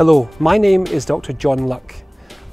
Hello, my name is Dr John Luck.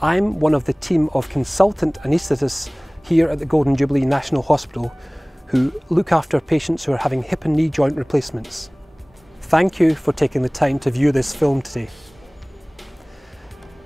I'm one of the team of consultant anaesthetists here at the Golden Jubilee National Hospital who look after patients who are having hip and knee joint replacements. Thank you for taking the time to view this film today.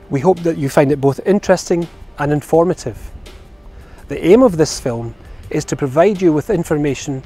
We hope that you find it both interesting and informative. The aim of this film is to provide you with information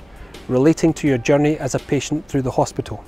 relating to your journey as a patient through the hospital.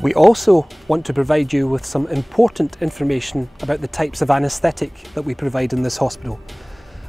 We also want to provide you with some important information about the types of anaesthetic that we provide in this hospital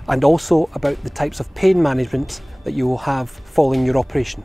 and also about the types of pain management that you will have following your operation.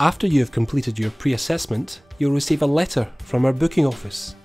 After you have completed your pre-assessment, you'll receive a letter from our booking office.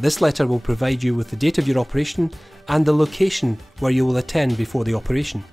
This letter will provide you with the date of your operation and the location where you will attend before the operation.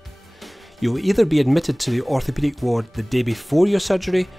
You will either be admitted to the orthopaedic ward the day before your surgery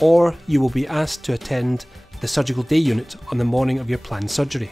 or you will be asked to attend the surgical day unit on the morning of your planned surgery.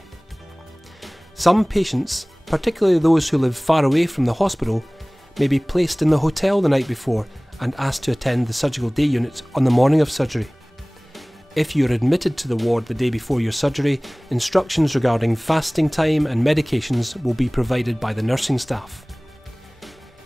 Some patients, particularly those who live far away from the hospital, may be placed in the hotel the night before and asked to attend the surgical day unit on the morning of surgery. If you are admitted to the ward the day before your surgery, instructions regarding fasting time and medications will be provided by the nursing staff.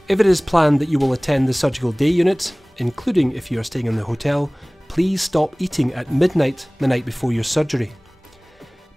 If it is planned that you will attend the surgical day unit, including if you are staying in the hotel, please stop eating at midnight the night before your surgery.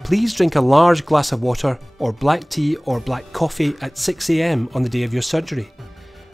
Please drink a large glass of water or black tea or black coffee at 6am on the day of your surgery.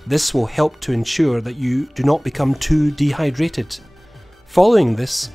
This will help to ensure that you do not become too dehydrated. Following this,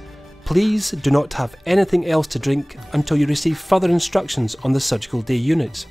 please do not have anything else to drink until you receive further instructions on the surgical day unit.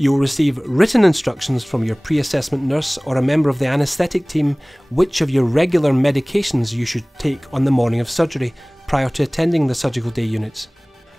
You will receive written instructions from your pre-assessment nurse or a member of the anaesthetic team which of your regular medications you should take on the morning of surgery prior to attending the surgical day unit.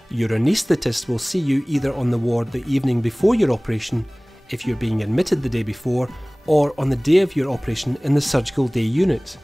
Your anaesthetist will see you either on the ward the evening before your operation, if you're being admitted the day before, or on the day of your operation in the surgical day unit.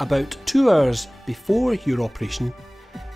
About two hours before your operation,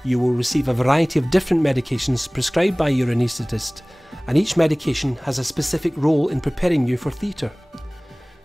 you will receive a variety of different medications prescribed by your anaesthetist, and each medication has a specific role in preparing you for theatre.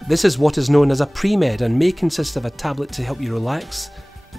This is what is known as a pre-med and may consist of a tablet to help you relax,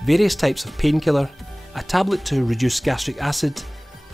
various types of painkiller, a tablet to reduce gastric acid,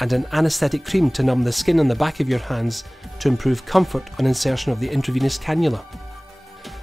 and an anaesthetic cream to numb the skin on the back of your hands to improve comfort on insertion of the intravenous cannula.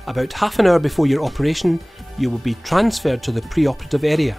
About half an hour before your operation, you will be transferred to the pre-operative area.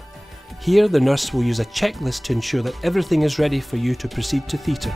Here the nurse will use a checklist to ensure that everything is ready for you to proceed to theatre.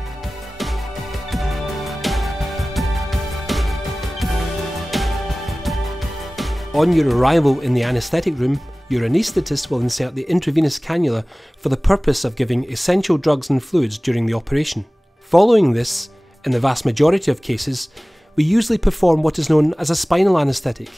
On your arrival in the anaesthetic room, your anaesthetist will insert the intravenous cannula for the purpose of giving essential drugs and fluids during the operation. Following this, in the vast majority of cases, we usually perform what is known as a spinal anaesthetic.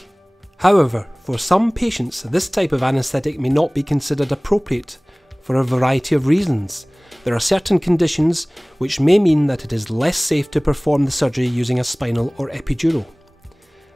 However, for some patients, this type of anaesthetic may not be considered appropriate for a variety of reasons. There are certain conditions which may mean that it is less safe to perform the surgery using a spinal or epidural.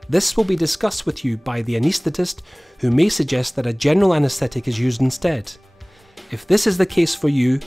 This will be discussed with you by the anaesthetist who may suggest that a general anaesthetic is used instead. If this is the case for you,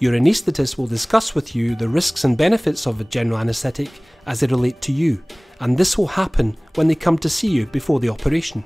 your anaesthetist will discuss with you the risks and benefits of a general anaesthetic as they relate to you, and this will happen when they come to see you before the operation.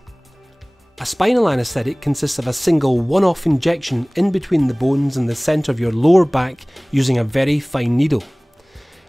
A spinal anaesthetic consists of a single one-off injection in between the bones in the centre of your lower back using a very fine needle.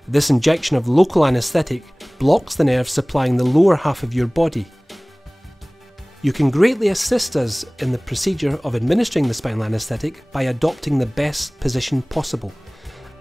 This injection of local anaesthetic blocks the nerve supplying the lower half of your body. You can greatly assist us in the procedure of administering the spinal anaesthetic by adopting the best position possible,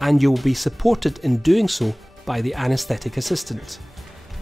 and you will be supported in doing so by the anaesthetic assistant.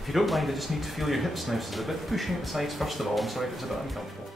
If you don't mind, I just need to feel your hips now, so there's a bit pushing at the sides first of all. I'm sorry if it's a bit uncomfortable.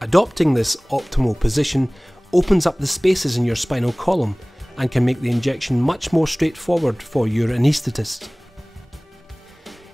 Adopting this optimal position opens up the spaces in your spinal column and can make the injection much more straightforward for your anaesthetist.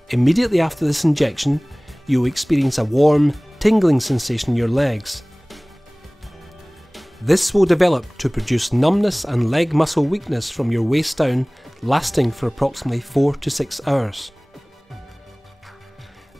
Immediately after this injection, you will experience a warm, tingling sensation in your legs. This will develop to produce numbness and leg muscle weakness from your waist down, lasting for approximately 4 to 6 hours.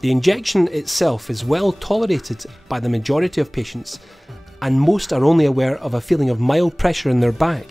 The injection itself is well tolerated by the majority of patients, and most are only aware of a feeling of mild pressure in their back.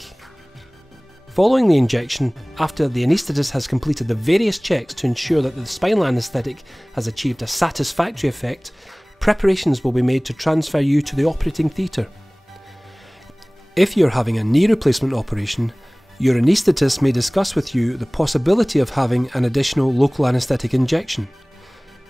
Following the injection, after the anaesthetist has completed the various checks to ensure that the spinal anaesthetic has achieved a satisfactory effect, preparations will be made to transfer you to the operating theatre. If you're having a knee replacement operation, your anaesthetist may discuss with you the possibility of having an additional local anaesthetic injection.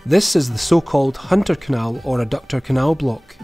This is the so-called Hunter canal or adductor canal block.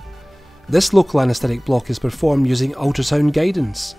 This local anaesthetic block is performed using ultrasound guidance.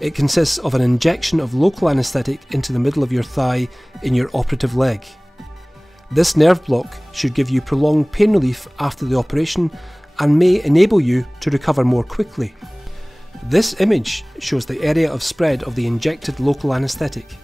It consists of an injection of local anaesthetic into the middle of your thigh in your operative leg. This nerve block should give you prolonged pain relief after the operation and may enable you to recover more quickly. This image shows the area of spread of the injected local anaesthetic.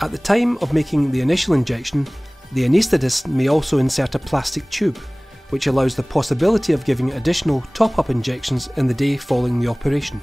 At the time of making the initial injection, the anaesthetist may also insert a plastic tube, which allows the possibility of giving additional top-up injections in the day following the operation.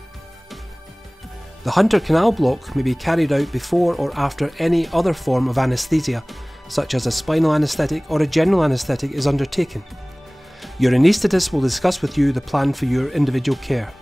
The Hunter canal block may be carried out before or after any other form of anaesthesia, such as a spinal anaesthetic or a general anaesthetic is undertaken. Your anaesthetist will discuss with you the plan for your individual care.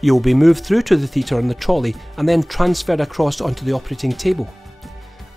You will be moved through to the theatre on the trolley and then transferred across onto the operating table.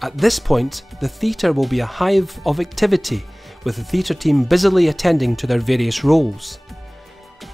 At this point, the theatre will be a hive of activity with the theatre team busily attending to their various roles.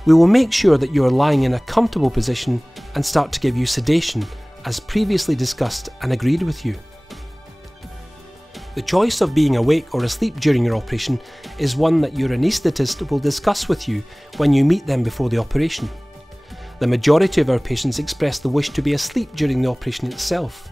We will make sure that you are lying in a comfortable position and start to give you sedation as previously discussed and agreed with you. The choice of being awake or asleep during your operation is one that your anaesthetist will discuss with you when you meet them before the operation. The majority of our patients express the wish to be asleep during the operation itself.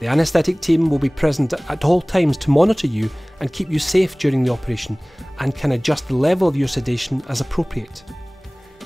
The anaesthetic team will be present at all times to monitor you and keep you safe during the operation and can adjust the level of your sedation as appropriate.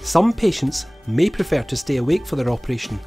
Some patients may prefer to stay awake for their operation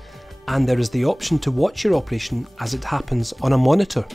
and there is the option to watch your operation as it happens on a monitor.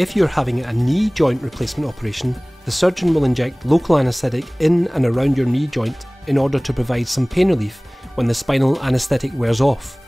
If you're having a knee joint replacement operation, the surgeon will inject local anaesthetic in and around your knee joint in order to provide some pain relief when the spinal anaesthetic wears off.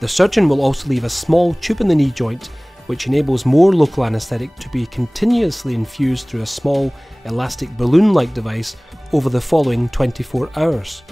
The surgeon will also leave a small tube in the knee joint which enables more local anaesthetic to be continuously infused through a small elastic balloon-like device over the following 24 hours.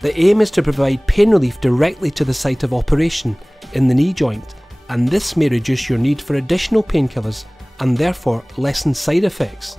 The aim is to provide pain relief directly to the site of operation in the knee joint and this may reduce your need for additional painkillers and therefore lessen side effects.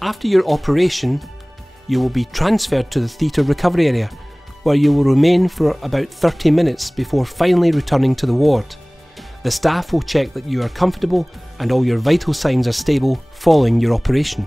After your operation, you will be transferred to the theatre recovery area, where you will remain for about 30 minutes before finally returning to the ward. The staff will check that you are comfortable and all your vital signs are stable following your operation.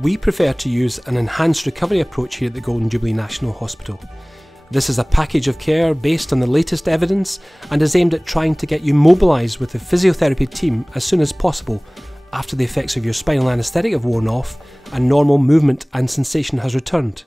We prefer to use an enhanced recovery approach here at the Golden Jubilee National Hospital. This is a package of care based on the latest evidence and is aimed at trying to get you mobilised with the physiotherapy team as soon as possible after the effects of your spinal anaesthetic have worn off and normal movement and sensation has returned.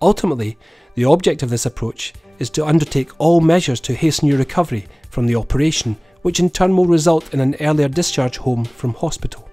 Ultimately, the object of this approach is to undertake all measures to hasten your recovery from the operation, which in turn will result in an earlier discharge home from hospital.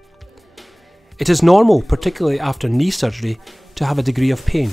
It is normal, particularly after knee surgery, to have a degree of pain.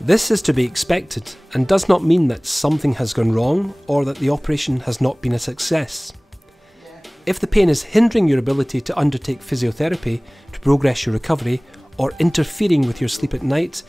This is to be expected and does not mean that something has gone wrong or that the operation has not been a success. If the pain is hindering your ability to undertake physiotherapy to progress your recovery or interfering with your sleep at night,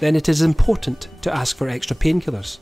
then it is important to ask for extra painkillers.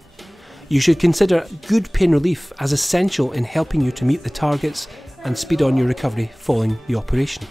You should consider good pain relief as essential in helping you to meet the targets and speed on your recovery following the operation.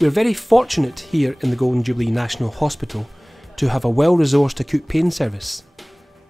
We're very fortunate here in the Golden Jubilee National Hospital to have a well resourced acute pain service.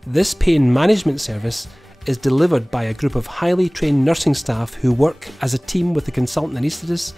This pain management service is delivered by a group of highly trained nursing staff who work as a team with the consultant anaesthetist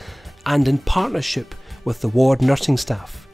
and in partnership with the ward nursing staff.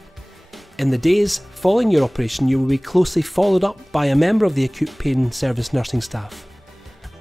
In the days following your operation, you will be closely followed up by a member of the acute pain service nursing staff.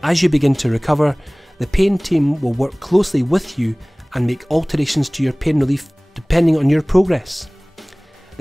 As you begin to recover, the pain team will work closely with you and make alterations to your pain relief depending on your progress.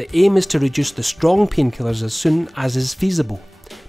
The aim is to reduce the strong painkillers as soon as is feasible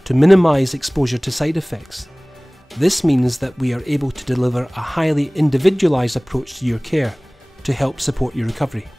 to minimise exposure to side effects. This means that we are able to deliver a highly individualised approach to your care to help support your recovery.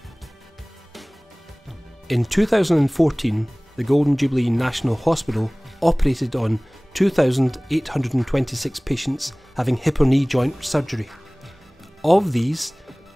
In 2014, the Golden Jubilee National Hospital operated on 2,826 patients having hip or knee joint surgery. Of these,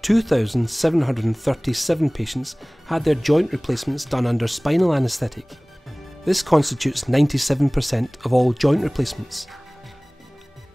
2,737 patients had their joint replacements done under spinal anaesthetic this constitutes 97% of all joint replacements.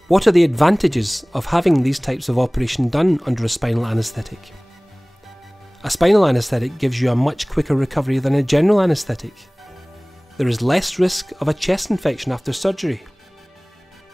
What are the advantages of having these types of operation done under a spinal anaesthetic? A spinal anaesthetic gives you a much quicker recovery than a general anaesthetic. There is less risk of a chest infection after surgery.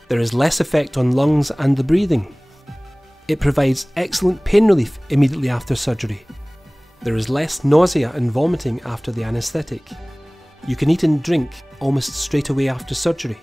There is less effect on lungs and the breathing. It provides excellent pain relief immediately after surgery. There is less nausea and vomiting after the anaesthetic. You can eat and drink almost straight away after surgery.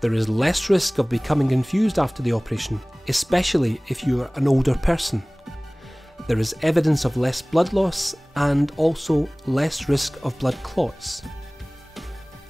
There is less risk of becoming confused after the operation, especially if you are an older person. There is evidence of less blood loss and also less risk of blood clots.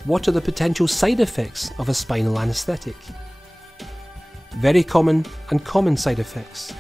What are the potential side effects of a spinal anaesthetic? Very common and common side effects.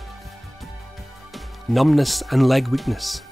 Numbness and leg weakness.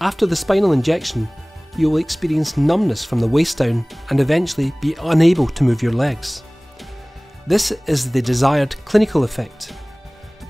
After the spinal injection, you will experience numbness from the waist down and eventually be unable to move your legs. This is the desired clinical effect.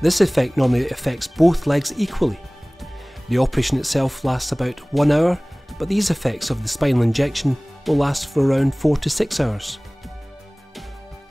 This effect normally affects both legs equally. The operation itself lasts about one hour, but these effects of the spinal injection will last for around 4 to 6 hours.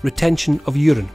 Retention of urine.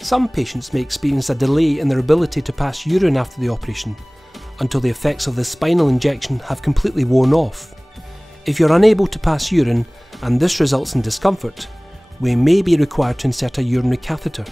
Some patients may experience a delay in their ability to pass urine after the operation until the effects of the spinal injection have completely worn off. If you're unable to pass urine and this results in discomfort, we may be required to insert a urinary catheter.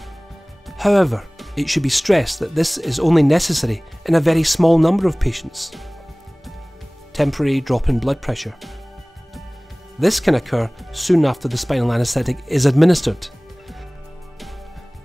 However, it should be stressed that this is only necessary in a very small number of patients. Temporary drop in blood pressure. This can occur soon after the spinal anaesthetic is administered.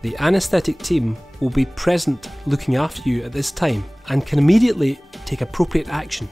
The anaesthetic team will be present looking after you at this time and can immediately take appropriate action.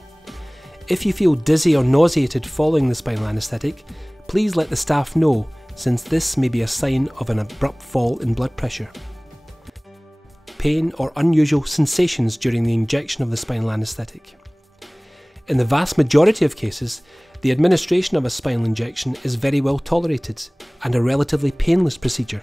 If you feel dizzy or nauseated following the spinal anaesthetic, please let the staff know since this may be a sign of an abrupt fall in blood pressure. Pain or unusual sensations during the injection of the spinal anaesthetic. In the vast majority of cases, the administration of a spinal injection is very well tolerated and a relatively painless procedure.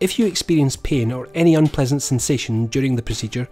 If you experience pain or any unpleasant sensation during the procedure,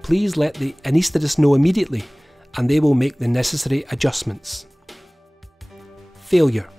please let the anaesthetist know immediately and they will make the necessary adjustments. Failure.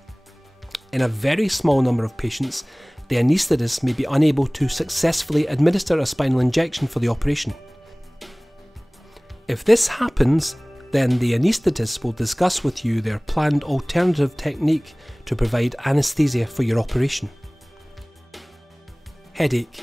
In a very small number of patients, the anaesthetist may be unable to successfully administer a spinal injection for the operation. If this happens, then the anaesthetist will discuss with you their planned alternative technique to provide anaesthesia for your operation. Headache.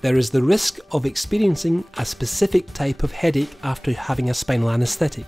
There is the risk of experiencing a specific type of headache after having a spinal anaesthetic.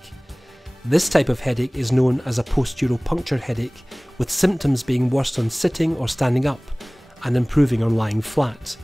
This type of headache is known as a post-dural puncture headache, with symptoms being worse on sitting or standing up and improving on lying flat.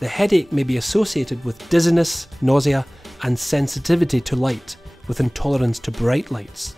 The headache may be associated with dizziness, nausea, and sensitivity to light, with intolerance to bright lights.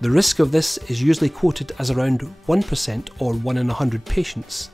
The risk of this is usually quoted as around 1% or 1 in 100 patients.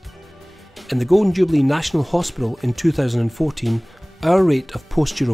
In the Golden Jubilee National Hospital in 2014, our rate of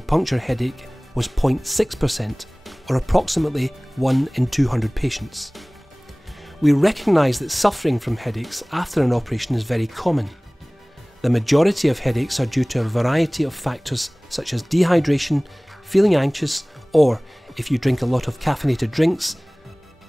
puncture headache was 0.6% or approximately 1 in 200 patients. We recognise that suffering from headaches after an operation is very common. The majority of headaches are due to a variety of factors such as dehydration, feeling anxious, or if you drink a lot of caffeinated drinks,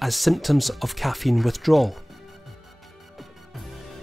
as symptoms of caffeine withdrawal.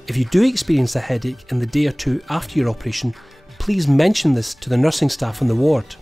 If you do experience a headache in the day or two after your operation, please mention this to the nursing staff on the ward.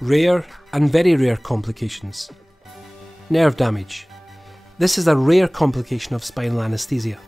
Rare and very rare complications. Nerve damage. This is a rare complication of spinal anaesthesia.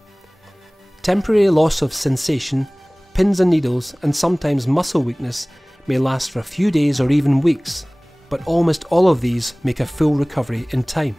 Temporary loss of sensation, pins and needles, and sometimes muscle weakness may last for a few days or even weeks, but almost all of these make a full recovery in time.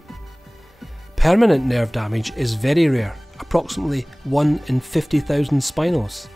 Permanent nerve damage is very rare, approximately 1 in 50,000 spinals.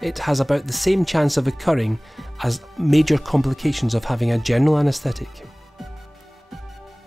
It has about the same chance of occurring as major complications of having a general anaesthetic.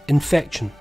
Infection.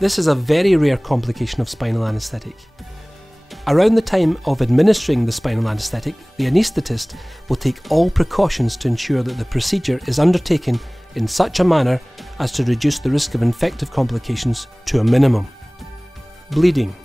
This is a very rare complication of spinal anaesthetic. Around the time of administering the spinal anaesthetic, the anaesthetist will take all precautions to ensure that the procedure is undertaken in such a manner as to reduce the risk of infective complications to a minimum. Bleeding.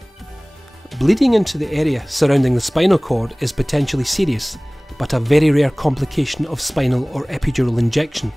Bleeding into the area surrounding the spinal cord is potentially serious, but a very rare complication of spinal or epidural injection.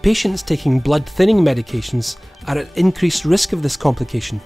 Patients taking blood thinning medications are at increased risk of this complication.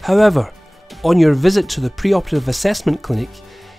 However, on your visit to the preoperative assessment clinic,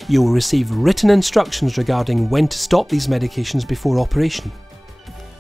you will receive written instructions regarding when to stop these medications before operation.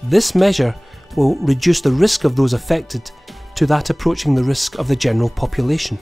This measure will reduce the risk of those affected to that approaching the risk of the general population.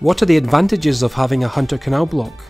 What are the advantages of having a Hunter canal block?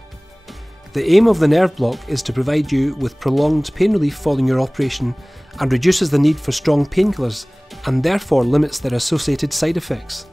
The aim of the nerve block is to provide you with prolonged pain relief following your operation and reduces the need for strong painkillers and therefore limits their associated side effects.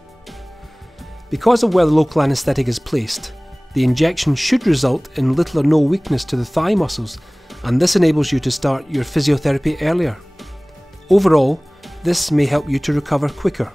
Because of where the local anaesthetic is placed, the injection should result in little or no weakness to the thigh muscles and this enables you to start your physiotherapy earlier. Overall, this may help you to recover quicker.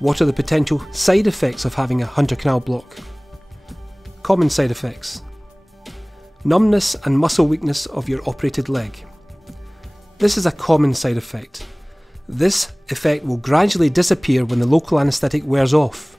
What are the potential side effects of having a Hunter canal block? Common side effects numbness and muscle weakness of your operated leg. This is a common side effect. This effect will gradually disappear when the local anaesthetic wears off.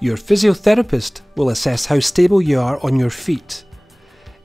Your physiotherapist will assess how stable you are on your feet.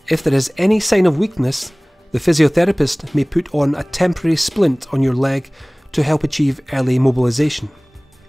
If there is any sign of weakness, the physiotherapist may put on a temporary splint on your leg to help achieve early mobilisation.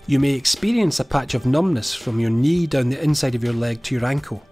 You may experience a patch of numbness from your knee down the inside of your leg to your ankle.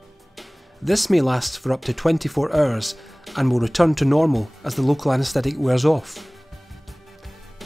This may last for up to 24 hours and will return to normal as the local anaesthetic wears off.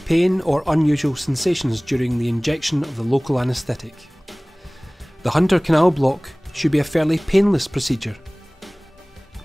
Pain or unusual sensations during the injection of the local anaesthetic. The Hunter canal block should be a fairly painless procedure.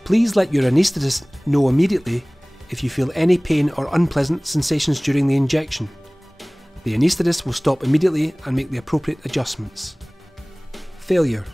Please let your anaesthetist know immediately if you feel any pain or unpleasant sensations during the injection. The anaesthetist will stop immediately and make the appropriate adjustments. Failure.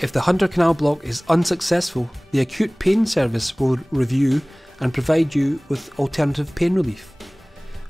If the Hunter canal block is unsuccessful, the acute pain service will review and provide you with alternative pain relief.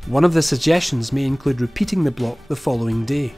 One of the suggestions may include repeating the block the following day.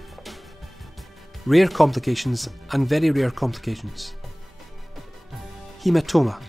Rare complications and very rare complications. Hematoma.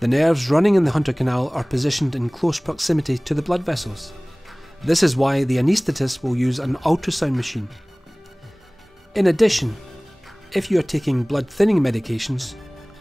The nerves running in the Hunter canal are positioned in close proximity to the blood vessels. This is why the anaesthetist will use an ultrasound machine. In addition, if you are taking blood thinning medications,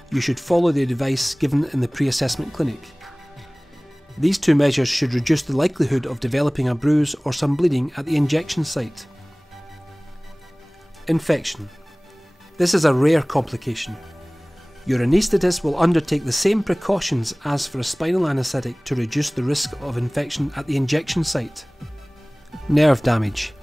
you should follow the advice given in the pre assessment clinic. These two measures should reduce the likelihood of developing a bruise or some bleeding at the injection site. Infection. This is a rare complication. Your anaesthetist will undertake the same precautions as for a spinal anaesthetic to reduce the risk of infection at the injection site. Nerve damage.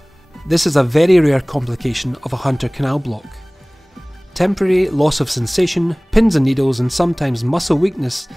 This is a very rare complication of a Hunter canal block. Temporary loss of sensation, pins and needles, and sometimes muscle weakness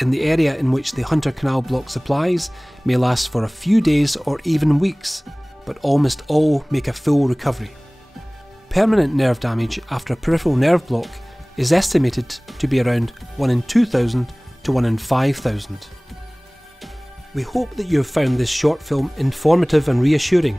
in the area in which the Hunter canal block supplies may last for a few days or even weeks, but almost all make a full recovery. Permanent nerve damage after a peripheral nerve block is estimated to be around 1 in 2,000 to 1 in 5,000. We hope that you have found this short film informative and reassuring.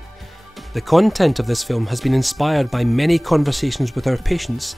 The content of this film has been inspired by many conversations with our patients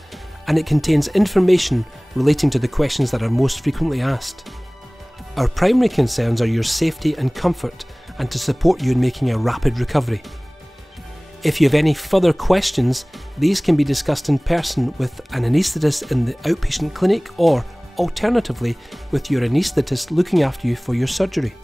and it contains information relating to the questions that are most frequently asked. Our primary concerns are your safety and comfort and to support you in making a rapid recovery. If you have any further questions, these can be discussed in person with an anaesthetist in the outpatient clinic or, alternatively, with your anaesthetist looking after you for your surgery.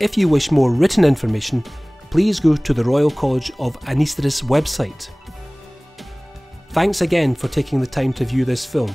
If you wish more written information, please go to the Royal College of Anaesthetists website. Thanks again for taking the time to view this film.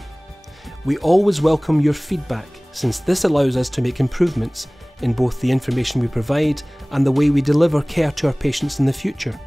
We always welcome your feedback since this allows us to make improvements in both the information we provide and the way we deliver care to our patients in the future.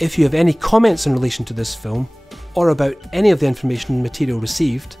If you have any comments in relation to this film, or about any of the information and material received,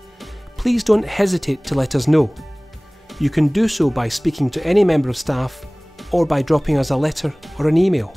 please don't hesitate to let us know. You can do so by speaking to any member of staff or by dropping us a letter or an email.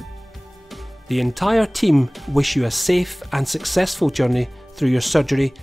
The entire team wish you a safe and successful journey through your surgery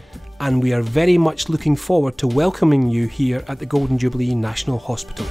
and we are very much looking forward to welcoming you here at the Golden Jubilee National Hospital.